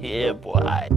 yeah, boy.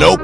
Nope.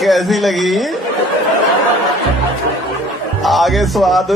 कैसी लगी? आगे स्वाद।